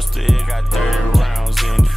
pistol, it got 30 rounds in it.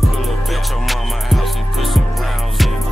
Pull up at your mama house and put some rounds in it.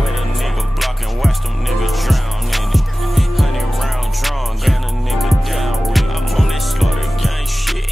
Wait a nigga block and watch them niggas drown in it. Honey round drawn, got a nigga down with it. I'm on that slaughter gang shit,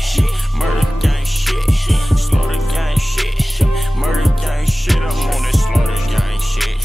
murder gang shit, slaughter gang shit, murder gang shit. I'm on that slaughter gang shit,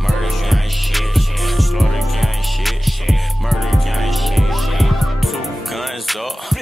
murder gang shit, slaughter gang shit, murder gang shit. Two guns up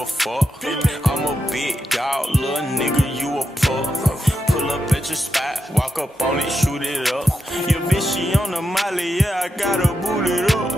a fuck. I'm a big dog, little nigga, you a pup. Pull up at your spot, walk up on it, shoot it up. Your bitch, she on the molly, yeah, I gotta boot it up.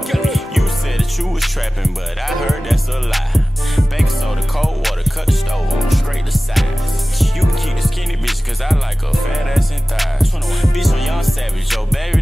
You said that you was trapping, but I heard that's a lie. Baking soda, cold water, cut the stove, I'm straight to size. You can keep the skinny bitch, cause I like a fat ass and thighs. Bitch, on y'all savage, yo, baby.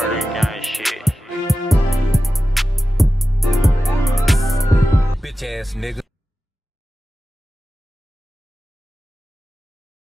Murder gang shit. Bitch ass nigga.